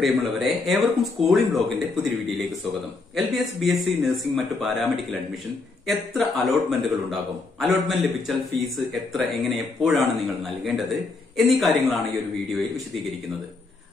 പ്രിയമുള്ളവരെ ഏവർക്കും സ്കൂളിംഗ് ബ്ലോഗിന്റെ പുതിയ വീഡിയോയിലേക്ക് സ്വാഗതം. L B S B S C nursing മറ്റ് പാരാമെഡിക്കൽ അഡ്മിഷൻ എത്ര അലോട്ട്മെന്റുകൾ ഉണ്ടാകും? അലോട്ട്മെന്റ് ലഭിച്ചാൽ ഫീസ് എത്ര എങ്ങനെ എപ്പോഴാണ് നിങ്ങൾ നൽകേണ്ടത് എന്നീ കാര്യങ്ങളാണ് ഈ ഒരു വീഡിയോയിൽ വിശദീകരിക്കുന്നത്.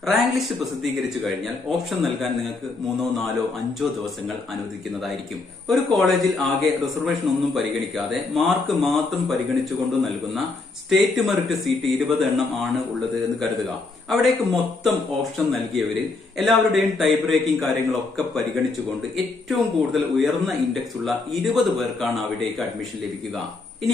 റാങ്ക് ലിസ്റ്റ് പ്രസിദ്ധീകരിച്ചു കഴിഞ്ഞാൽ ഓപ്ഷൻ നൽകാൻ നിങ്ങൾക്ക് മൂന്നോ നാലോ അഞ്ചോ ദിവസങ്ങൾ അനുവദിക്കുന്നതായിരിക്കും. ഒരു കോളേജിൽ ആകെ റിസർവേഷൻ ഒന്നും പരിഗണിക്കാതെ മാർക്ക് മാത്രം പരിഗണിച്ചുകൊണ്ട് നൽകുന്ന സ്റ്റേറ്റ് മെറിറ്റ് സീറ്റ് ഇരുപത് എണ്ണം ആണ് ഉള്ളത് എന്ന് കരുതുക. അവിടേക്ക് മൊത്തം ഓപ്ഷൻ നൽകിയവരിൽ എല്ലാവരുടെയും ടൈ ബ്രേക്കിംഗ് കാര്യങ്ങളൊക്കെ പരിഗണിച്ചുകൊണ്ട് ഏറ്റവും കൂടുതൽ ഉയർന്ന ഇൻഡെക്സ് ഉള്ള ഇരുപത് പേർക്കാണ് അവിടേക്ക് അഡ്മിഷൻ ലഭിക്കുക. ഇനി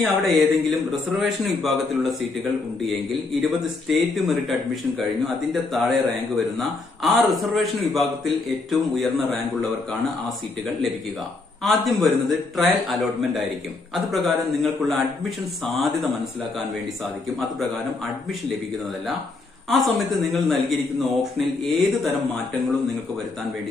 അവിടെ ഏതെങ്കിലും റിസർവേഷൻ വിഭാഗത്തിലുള്ള സീറ്റുകൾ ഉണ്ട് എങ്കിൽ ഇരുപത് സ്റ്റേറ്റ് മെറിറ്റ് അഡ്മിഷൻ കഴിഞ്ഞു. അതിന്റെ താഴെ റാങ്ക് വരുന്ന ആ റിസർവേഷൻ വിഭാഗത്തിൽ ഏറ്റവും ഉയർന്ന റാങ്ക് ഉള്ളവർക്കാണ് ആ സീറ്റുകൾ ലഭിക്കുക. ആദ്യം വരുന്നത് ട്രയൽ അലോട്ട്മെന്റ് ആയിരിക്കും. അത് പ്രകാരം നിങ്ങൾക്കുള്ള അഡ്മിഷൻ സാധ്യത മനസ്സിലാക്കാൻ വേണ്ടി സാധിക്കും. അത് പ്രകാരം അഡ്മിഷൻ ലഭിക്കുന്നതല്ല. ആ സമയത്ത് നിങ്ങൾ നൽകിയിരിക്കുന്ന ഓപ്ഷനിൽ ഏത് തരം മാറ്റങ്ങളും നിങ്ങൾക്ക് വരുത്താൻ വേണ്ടി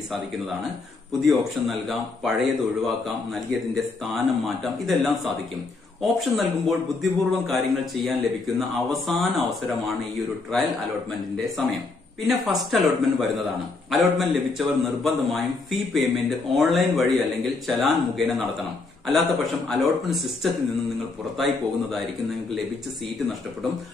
സാധിക്കുന്നതാണ്. പുതിയ ഓപ്ഷൻ നൽകാം പഴയത് ഒഴിവാക്കാം നൽകിയതിന്റെ സ്ഥാനം മാറ്റാം ഇതെല്ലാം സാധിക്കും. ഓപ്ഷൻ നൽകുമ്പോൾ ബുദ്ധിപൂർവം കാര്യങ്ങൾ ചെയ്യാൻ ലഭിക്കുന്ന അവസാന അവസരമാണ് ഈ ഒരു ട്രയൽ അലോട്ട്മെന്റിന്റെ സമയം. പിന്നെ ഫസ്റ്റ് അലോട്ട്മെന്റ് വരുന്നതാണ്. അലോട്ട്മെന്റ് ലഭിച്ചവർ നിർബന്ധമായും ഫീ പേയ്മെന്റ് ഓൺലൈൻ വഴി അല്ലെങ്കിൽ ചലാൻ മുഖേന നടത്തണം. അല്ലാത്ത പക്ഷം അലോട്ട്മെന്റ് സിസ്റ്റത്തിൽ നിന്ന് നിങ്ങൾ പുറത്തായി പോകുന്നതായിരിക്കും. നിങ്ങൾക്ക് ലഭിച്ച സീറ്റ് നഷ്ടപ്പെടും.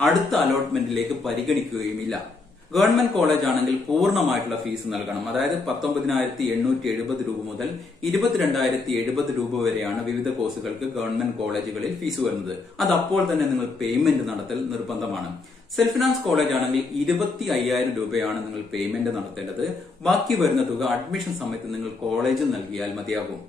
അടുത്ത അലോട്ട്മെന്റിലേക്ക് പരിഗണിക്കുകയുമില്ല. ഗവൺമെന്റ് കോളേജ് ആണെങ്കിൽ പൂർണമായിട്ടുള്ള ഫീസ് നൽകണം. അതായത് പത്തൊമ്പതിനായിരത്തി എണ്ണൂറ്റി എഴുപത് രൂപ മുതൽ ഇരുപത്തിരണ്ടായിരത്തി എഴുപത് രൂപ വരെയാണ് വിവിധ കോഴ്സുകൾക്ക് ഗവൺമെന്റ് കോളേജുകളിൽ ഫീസ് വരുന്നത്. അത് അപ്പോൾ തന്നെ നിങ്ങൾ പേയ്മെന്റ് നടത്തൽ നിർബന്ധമാണ്. സെൽഫ് ഫിനാൻസ് കോളേജ് ആണെങ്കിൽ ഇരുപത്തി അയ്യായിരം രൂപയാണ് നിങ്ങൾ പേയ്മെന്റ് നടത്തേണ്ടത്. ബാക്കി വരുന്ന തുക അഡ്മിഷൻ സമയത്ത് നിങ്ങൾ കോളേജ് നൽകിയാൽ മതിയാകും.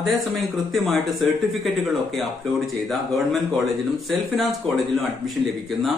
അതേസമയം കൃത്യമായിട്ട് സർട്ടിഫിക്കറ്റുകളൊക്കെ അപ്ലോഡ് ചെയ്ത ഗവൺമെന്റ് കോളേജിലും സെൽഫ് ഫിനാൻസ് കോളേജിലും അഡ്മിഷൻ ലഭിക്കുന്ന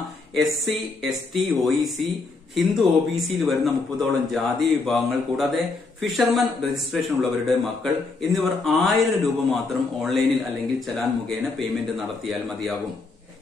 S C S T O E C Hindu O B സിയിൽ വരുന്ന മുപ്പതോളം ജാതി വിഭാഗങ്ങൾ കൂടാതെ ഫിഷർമാൻ രജിസ്ട്രേഷൻ ഉള്ളവരുടെ മക്കൾ എന്നിവർ ആയിരം രൂപ മാത്രം ഓൺലൈനിൽ അല്ലെങ്കിൽ ചലാൻ മുഖേന പേയ്മെന്റ് നടത്തിയാൽ മതിയാകും.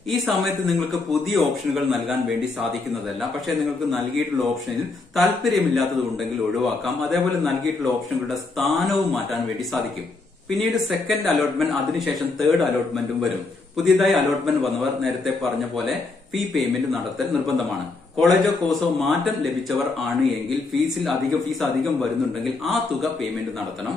ഈ സമയത്ത് നിങ്ങൾക്ക് പുതിയ ഓപ്ഷനുകൾ നൽകാൻ വേണ്ടി സാധിക്കുന്നതല്ല. പക്ഷേ നിങ്ങൾക്ക് നൽകിയിട്ടുള്ള ഓപ്ഷനിൽ താല്പര്യമില്ലാത്തത് ഉണ്ടെങ്കിൽ ഒഴിവാക്കാം. അതേപോലെ നൽകിയിട്ടുള്ള ഓപ്ഷനുകളുടെ സ്ഥാനവും മാറ്റാൻ വേണ്ടി സാധിക്കും. പിന്നീട് സെക്കൻഡ് അലോട്ട്മെന്റ് അതിനുശേഷം തേർഡ് അലോട്ട്മെന്റും വരും. പുതിയതായി അലോട്ട്മെന്റ് വന്നവർ നേരത്തെ പറഞ്ഞ പോലെ ഫീ പേയ്മെന്റ് നടത്തൽ നിർബന്ധമാണ്. കോളേജോ കോഴ്സോ മാറ്റം ലഭിച്ചവർ ആണ് എങ്കിൽ ഫീസിൽ അധികം ഫീസ് അധികം വരുന്നുണ്ടെങ്കിൽ ആ തുക പേയ്മെന്റ് നടത്തണം.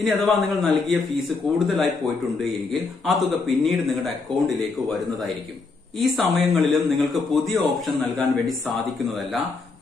ഇനി അഥവാ നിങ്ങൾ നൽകിയ ഫീസ് കൂടുതലായി പോയിട്ടുണ്ട് എങ്കിൽ ആ തുക പിന്നീട് നിങ്ങളുടെ അക്കൗണ്ടിലേക്ക് വരുന്നതായിരിക്കും. ഈ സമയങ്ങളിലും നിങ്ങൾക്ക് പുതിയ ഓപ്ഷൻ നൽകാൻ വേണ്ടി സാധിക്കുന്നതല്ല.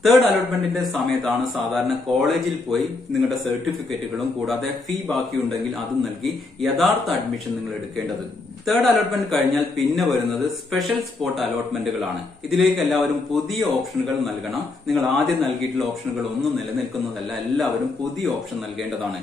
തേർഡ് അലോട്ട്മെന്റിന്റെ സമയത്താണ് സാധാരണ കോളേജിൽ പോയി നിങ്ങളുടെ സർട്ടിഫിക്കറ്റുകളും കൂടാതെ ഫീ ബാക്കിയുണ്ടെങ്കിൽ അതും നൽകി യഥാർത്ഥ അഡ്മിഷൻ നിങ്ങൾ എടുക്കേണ്ടത്. തേർഡ് അലോട്ട്മെന്റ് കഴിഞ്ഞാൽ പിന്നെ വരുന്നത് സ്പെഷ്യൽ സ്പോട്ട് അലോട്ട്മെന്റുകളാണ് ഇതിലേക്ക് എല്ലാവരും പുതിയ ഓപ്ഷനുകൾ നൽകണം. നിങ്ങൾ ആദ്യം നൽകിയിട്ടുള്ള ഓപ്ഷനുകൾ ഒന്നും നിലനിൽക്കുന്നതല്ല. എല്ലാവരും പുതിയ ഓപ്ഷൻ നൽകേണ്ടതാണ്.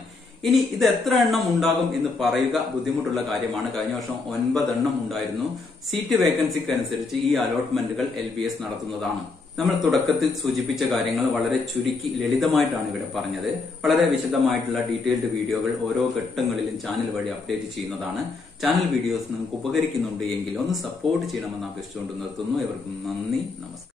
ഇനി ഇത് എത്ര എണ്ണം ഉണ്ടാകും എന്ന് പറയുക ബുദ്ധിമുട്ടുള്ള കാര്യമാണ്. കഴിഞ്ഞ വർഷം ഒൻപതെണ്ണം ഉണ്ടായിരുന്നു. സീറ്റ് വേക്കൻസിക്ക് അനുസരിച്ച് ഈ അലോട്ട്മെന്റുകൾ എൽ നടത്തുന്നതാണ്. നമ്മൾ തുടക്കത്തിൽ സൂചിപ്പിച്ച കാര്യങ്ങൾ വളരെ ചുരുക്കി ലളിതമായിട്ടാണ് ഇവിടെ പറഞ്ഞത്. വളരെ വിശദമായിട്ടുള്ള ഡീറ്റെയിൽഡ് വീഡിയോകൾ ഓരോ ഘട്ടങ്ങളിലും ചാനൽ വഴി അപ്ഡേറ്റ് ചെയ്യുന്നതാണ്. ചാനൽ വീഡിയോസ് നിങ്ങൾക്ക് ഉപകരിക്കുന്നുണ്ട് എങ്കിൽ ഒന്ന് സപ്പോർട്ട് ചെയ്യണമെന്ന് അപേക്ഷിച്ചുകൊണ്ട് നിർത്തുന്നു. ഇവർക്കും നന്ദി നമസ്കാരം.